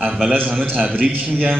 اول از همه تبریک میگم.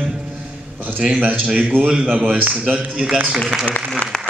به خاطر این بچه های گل و با استعداد یه دست به افتخارتون بدم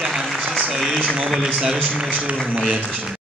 که همیشه سایه شما بالای سرشون باشه و حمایتشون.